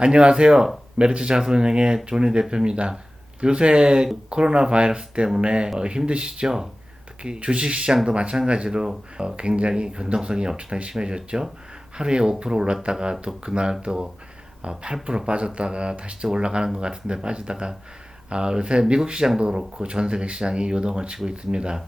안녕하세요. 메르츠 자손은행의 조니 대표입니다. 요새 코로나 바이러스 때문에 어, 힘드시죠? 특히 주식시장도 마찬가지로 어, 굉장히 변동성이 엄청나게 심해졌죠. 하루에 5% 올랐다가 또 그날 또 어, 8% 빠졌다가 다시 또 올라가는 것 같은데 빠지다가 아, 요새 미국 시장도 그렇고 전 세계 시장이 요동을 치고 있습니다.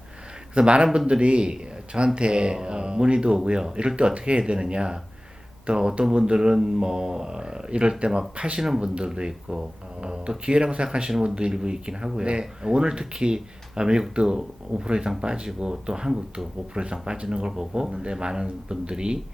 그래서 많은 분들이 저한테 어, 문의도 오고요. 이럴 때 어떻게 해야 되느냐. 또 어떤 분들은 뭐 어, 이럴 때 막 파시는 분들도 있고 어, 또 기회라고 생각하시는 분도 일부 있긴 하고요. 네, 오늘 특히 아, 미국도 5% 이상 빠지고 또 한국도 5% 이상 빠지는 걸 보고 근데 많은 분들이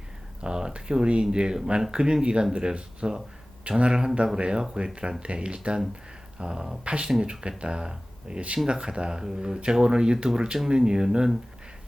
어, 특히 우리 이제 많은 금융기관들에서 전화를 한다 그래요 고객들한테. 일단 어, 파시는 게 좋겠다. 이게 심각하다. 그 제가 오늘 유튜브를 찍는 이유는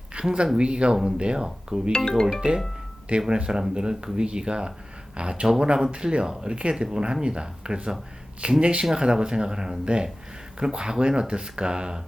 항상 위기가 오는데요. 그 위기가 올때 대부분의 사람들은 그 위기가 아 저번하고는 틀려. 이렇게 대부분 합니다. 그래서 굉장히 심각하다고 생각을 하는데 그럼 과거에는 어땠을까?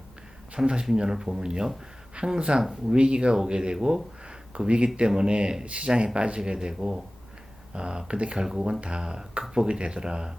3, 40년을 보면요. 항상 위기가 오게 되고 그 위기 때문에 시장에 빠지게 되고 아 근데 결국은 다 극복이 되더라.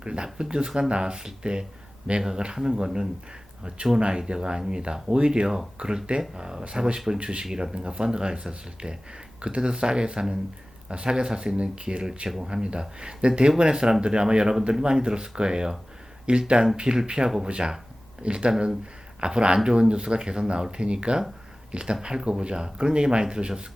그 나쁜 뉴스가 나왔을 때 매각을 하는 거는 어, 좋은 아이디어가 아닙니다. 오히려 그럴 때 어, 사고 싶은 주식이라든가 펀드가 있었을 때 그때도 싸게 사는 아, 싸게 살 수 있는 기회를 제공합니다. 근데 대부분의 사람들이 아마 여러분들이 많이 들었을 거예요. 일단 비를 피하고 보자. 일단은 앞으로 안 좋은 뉴스가 계속 나올 테니까 일단 팔고 보자. 그런 얘기 많이 들으셨을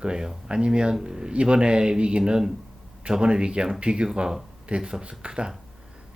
거예요. 아니면 이번에 위기는 저번에 위기하고는 비교가 될 수 없어 크다.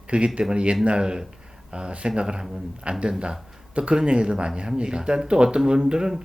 그렇기 때문에 옛날 아, 생각을 하면 안 된다. 또 그런 얘기도 많이 합니다. 일단 또 어떤 분들은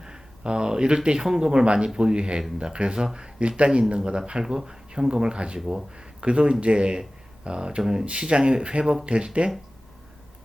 어, 이럴 때 현금을 많이 보유해야 된다. 그래서 일단 있는 거다 팔고 현금을 가지고 그래도 이제 어, 좀 시장이 회복될 때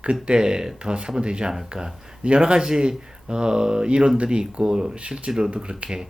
그때 더 사면 되지 않을까. 여러 가지 어, 이론들이 있고 실제로도 그렇게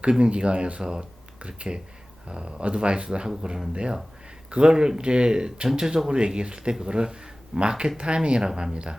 금융기관에서 그렇게 어, 어드바이스도 하고 그러는데요. 그걸 이제 전체적으로 얘기했을 때 그거를 마켓 타이밍이라고 합니다.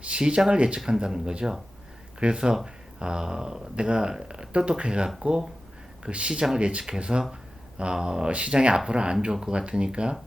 시장을 예측한다는 거죠. 그래서 어, 내가 똑똑해 갖고 그 시장을 예측해서 어, 시장이 앞으로 안 좋을 것 같으니까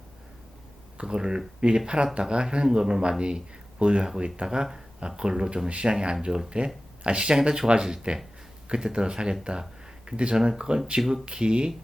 그거를 미리 팔았다가 현금을 많이 보유하고 있다가 아, 그걸로 좀 시장이 안 좋을 때, 아 시장이 더 좋아질 때 그때 또 사겠다. 근데 저는 그건 지극히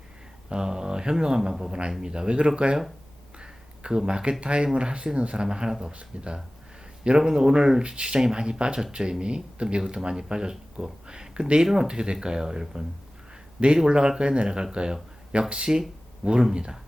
어, 현명한 방법은 아닙니다. 왜 그럴까요? 그 마켓 타임을 할 수 있는 사람은 하나도 없습니다. 여러분 오늘 시장이 많이 빠졌죠 이미? 또 미국도 많이 빠졌고. 그 내일은 어떻게 될까요 여러분? 내일이 올라갈까요 내려갈까요? 역시 모릅니다.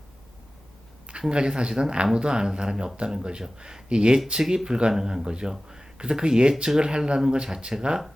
한 가지 사실은 아무도 아는 사람이 없다는 거죠. 예측이 불가능한 거죠. 그래서 그 예측을 하려는 것 자체가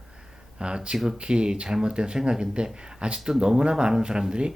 아, 지극히 잘못된 생각인데 아직도 너무나 많은 사람들이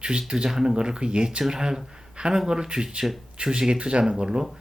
주식 투자하는 거를 그 예측을 할, 하는 거를 주식, 주식에 투자하는 걸로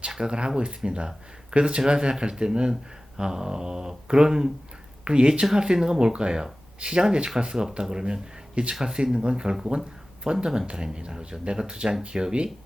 착각을 하고 있습니다. 그래서 제가 생각할 때는 어, 그런 그런 예측할 수 있는 건 뭘까요? 시장을 예측할 수가 없다 그러면 예측할 수 있는 건 결국은 펀더멘털입니다. 그죠? 내가 투자한 기업이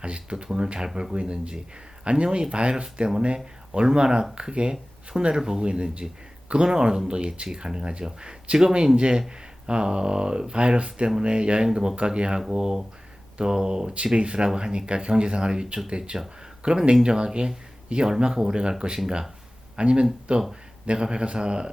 아직도 돈을 잘 벌고 있는지 아니면 이 바이러스 때문에 얼마나 크게 손해를 보고 있는지 그거는 어느 정도 예측이 가능하죠. 지금은 이제 어, 바이러스 때문에 여행도 못 가게 하고 또 집에 있으라고 하니까 경제 생활이 위축됐죠. 그러면 냉정하게 이게 얼마큼 오래 갈 것인가? 아니면 또 내가 회사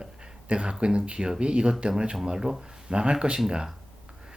내가 갖고 있는 기업이 이것 때문에 정말로 망할 것인가?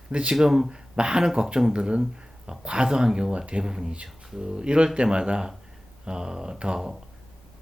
근데 지금 많은 걱정들은 어, 과도한 경우가 대부분이죠. 그 이럴 때마다 어, 더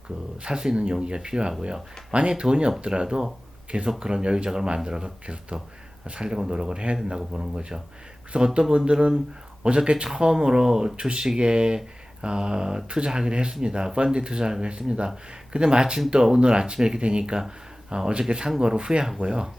그 살 수 있는 용기가 필요하고요. 만약에 돈이 없더라도 계속 그런 여유작을 만들어서 계속 또 살려고 노력을 해야 된다고 보는 거죠. 그래서 어떤 분들은 어저께 처음으로 주식에 어, 투자하기로 했습니다. 펀드 투자하기로 했습니다. 근데 마침 또 오늘 아침에 이렇게 되니까 어, 어저께 산 거로 후회하고요.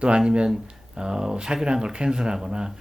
또 아니면 어, 사기로 한 걸 캔슬하거나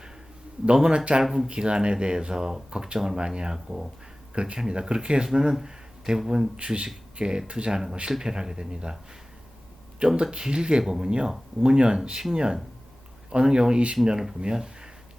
너무나 짧은 기간에 대해서 걱정을 많이 하고 그렇게 합니다. 그렇게 해서는 대부분 주식에 투자하는 건 실패를 하게 됩니다. 좀 더 길게 보면요. 5년, 10년, 어느 경우 20년을 보면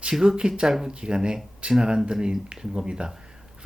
지극히 짧은 기간에 지나간다는 겁니다.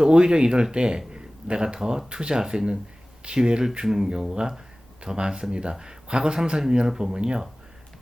그래서 오히려 이럴 때 내가 더 투자할 수 있는 기회를 주는 경우가 더 많습니다. 과거 3, 40년을 보면요.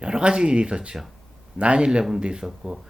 여러 가지 일이 있었죠. 9-11도 있었고,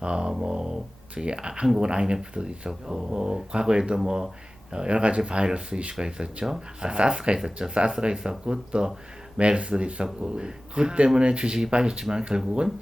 어, 뭐, 저기 아- 한국은 IMF도 있었고 어, 과거에도 뭐 어, 여러 가지 바이러스 이슈가 있었죠. 아, 사스가 있었죠. 사스가 있었고 또 메르스도 있었고 그것 때문에 주식이 빠졌지만 결국은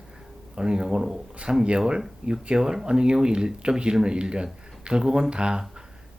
어느 경우는 3개월, 6개월, 어느 경우 일, 좀 길면 1년 결국은 다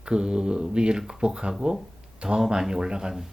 그 위기를 극복하고 더 많이 올라간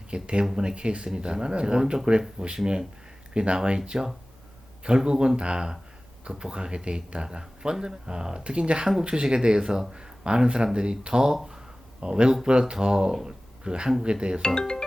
이렇게 대부분의 케이스입니다만 오른쪽 그래프 보시면 그게 나와 있죠. 결국은 다 극복하게 돼 있다. 어, 특히 이제 한국 주식에 대해서 많은 사람들이 더 어, 외국보다 더 그 한국에 대해서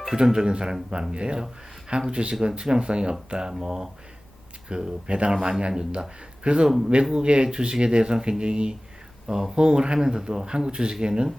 부정적인 사람이 많은데요. 한국 주식은 투명성이 없다. 뭐 그 배당을 많이 안 준다. 그래서 외국의 주식에 대해서는 굉장히 어, 호응을 하면서도 한국 주식에는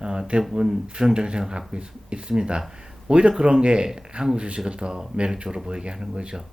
어, 대부분 부정적인 생각을 갖고 있, 습니다 오히려 그런 게 한국 주식을 더 매력적으로 보이게 하는 거죠.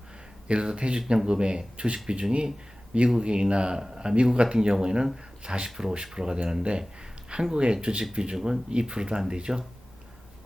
예를 들어 퇴직연금의 주식 비중이 미국이나 아, 미국 같은 경우에는 40% 50%가 되는데 한국의 주식 비중은 2%도 안 되죠.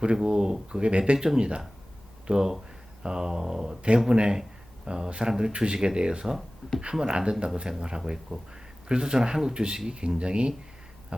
그리고 그게 몇백 조입니다. 또 어, 대부분의 어, 사람들은 주식에 대해서 하면 안 된다고 생각을 하고 있고 그래서 저는 한국 주식이 굉장히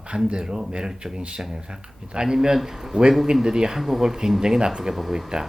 반대로 매력적인 시장이라고 생각합니다. 아니면 외국인들이 한국을 굉장히 나쁘게 보고 있다.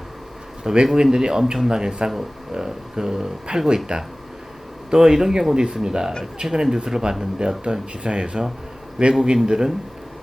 또 외국인들이 엄청나게 싸고 어, 그 팔고 있다. 또 이런 경우도 있습니다. 최근에 뉴스를 봤는데 어떤 기사에서 외국인들은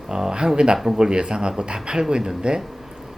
어, 한국이 나쁜 걸 예상하고 다 팔고 있는데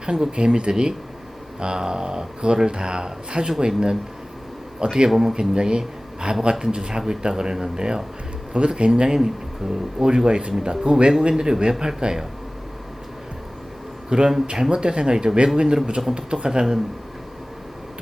한국 개미들이 어, 그거를 다 사주고 있는 어떻게 보면 굉장히 바보 같은 짓을 하고 있다 그랬는데요. 거기서 굉장히 그 오류가 있습니다. 그 외국인들이 왜 팔까요? 그런 잘못된 생각이죠. 외국인들은 무조건 똑똑하다는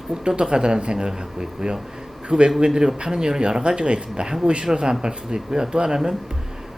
꼭 똑똑하다는 생각을 갖고 있고요. 그 외국인들이 파는 이유는 여러 가지가 있습니다. 한국이 싫어서 안 팔 수도 있고요. 또 하나는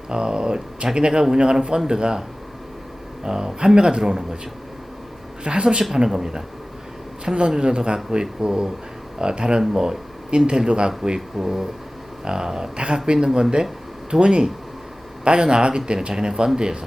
어, 자기네가 운영하는 펀드가 어, 환매가 들어오는 거죠. 그래서 없이 파는 겁니다. 삼성전자도 갖고 있고 어, 다른 뭐 인텔도 갖고 있고 어, 다 갖고 있는 건데 돈이 빠져나가기 때문에 자기네 펀드에서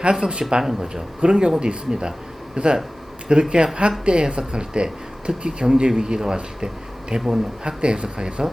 할 수 없이 빠는 거죠. 그런 경우도 있습니다. 그래서 그렇게 확대 해석할 때 특히 경제 위기가 왔을 때 대부분 확대 해석해서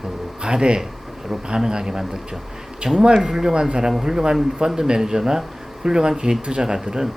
그 과대로 반응하게 만들죠. 정말 훌륭한 사람은 훌륭한 펀드 매니저나 훌륭한 개인 투자가들은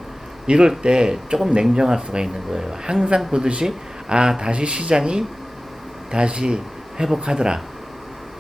이럴 때 조금 냉정할 수가 있는 거예요. 항상 보듯이 아 다시 시장이 다시 회복하더라.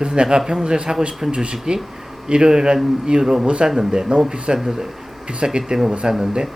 그래서 내가 평소에 사고 싶은 주식이 이러한 이유로 못 샀는데 너무 비싼데 비쌌기 때문에 못 샀는데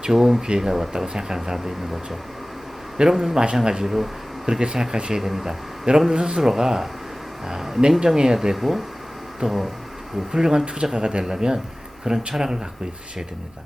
좋은 기회가 왔다고 생각하는 사람도 있는 거죠. 여러분들도 마찬가지로 그렇게 생각하셔야 됩니다. 여러분들 스스로가 아, 냉정해야 되고 또 그 훌륭한 투자가가 되려면 그런 철학을 갖고 있으셔야 됩니다.